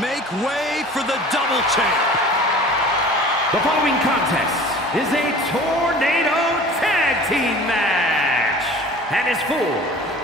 make way for the double champ. The following contest is a Tornado Tag Team match and is for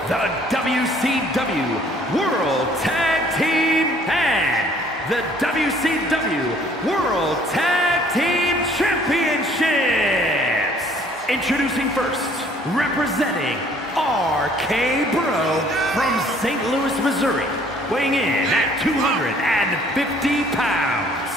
the WCW World Tag Team and the WCW World Tag Team Championships. Introducing first, representing RK Bro from St. Louis, Missouri, weighing in at 250 pounds,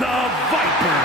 the Viper,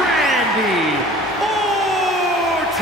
Randy Orton!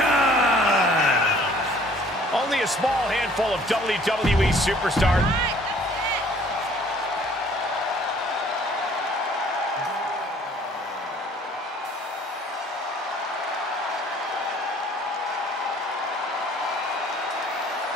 Only a small handful of WWE superstars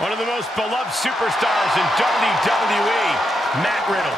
One of the most beloved superstars in WWE, Matt Riddle.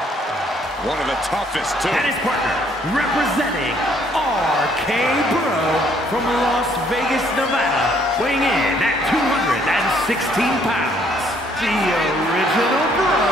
One of the toughest, too. And his partner, representing RK Bro from Las Vegas, Nevada, weighing in at 216 pounds, the original Bro,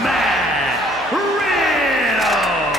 Matt Riddle.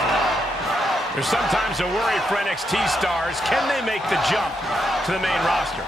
There's sometimes a worry for NXT stars. Can they make the jump to the main roster?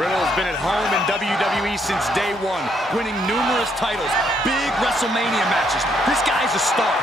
Riddle has been at home in WWE since day one, winning numerous titles, big WrestleMania matches. This guy's a star.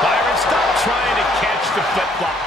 Byron, stop trying to catch the flip-flop.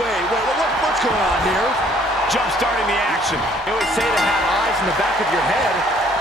Wait, wait, what, what's going on here? Jump starting the action. It would say to have eyes in the back of your head.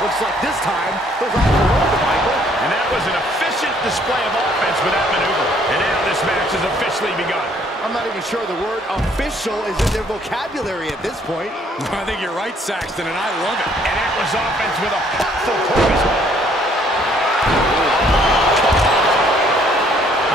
Looks like this time, those eyes are the Michael. And that was an efficient display of offense with that maneuver. And now this match has officially begun. I'm not even sure the word official is in their vocabulary at this point. I think you're right, Saxton, and I love it. And that was offense with a powerful poison.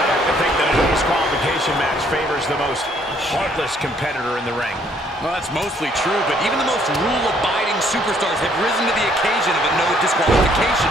I have to think that a disqualification match favors the most heartless competitor in the ring. Well, that's mostly true, but even the most rule-abiding superstars have risen to the occasion of a no disqualification.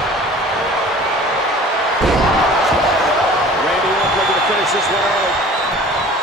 Randy Orton looking to finish this one early.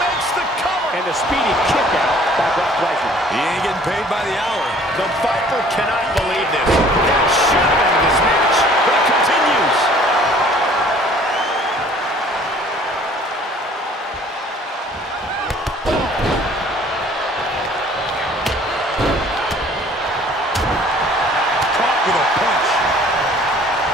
Makes the cover. And a speedy kick out by Brock Lesnar. He ain't getting paid by the hour. The Viper cannot believe this.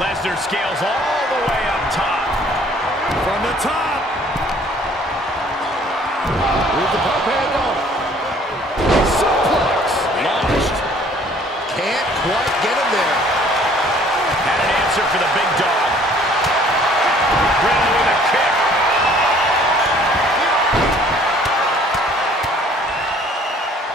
Lesnar scales all the way up top. From the top. With the pump handle. Suplex. Launched. Can't quite get him there. Had an answer for the big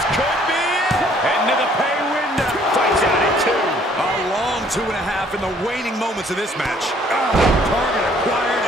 This could be it! Into the pay window. Fights out at two. A long two and a half in the waning moments of this match. Ah, target acquired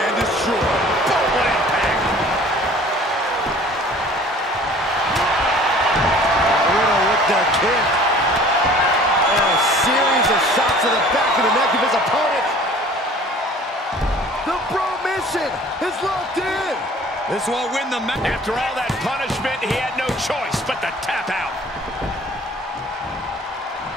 This will win the match. After all that punishment, he had no choice but to tap out.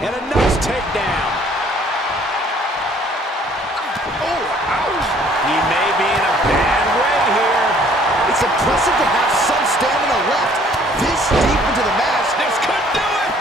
And a nice takedown. Oh, ouch. He may be in a bad way here. It's impressive to have some stamina left this deep into the match. This could do it.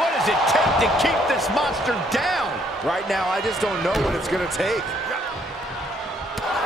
What does it take to keep this monster down? Right now, I just don't know what it's going to take.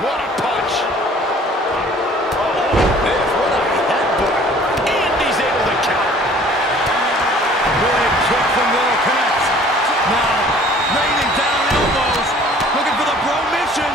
What a punch. Oh, Miz, what a headbutt. And he's able to counter. Big kick from Little Connect. Now, raining down elbows. Looking for the bro mission.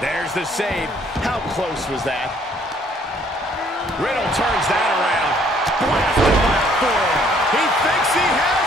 There's the save. How close was that? Riddle turns that around. Blasted by. He thinks he has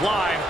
headlock.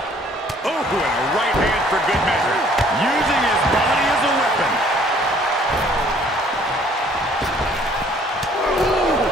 Oh, and a right hand for good measure. Using his body as a weapon. Ooh.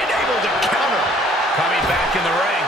And able to counter. Coming back in the ring.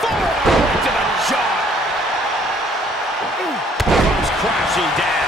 Forearm right to the jaw. Ooh. Comes crashing down.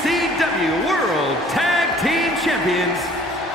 WCW World Tag Team Champions,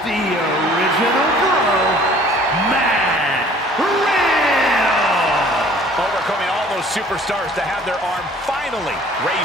the original bro, Matt Riddle. Overcoming all those superstars to have their arm finally raised.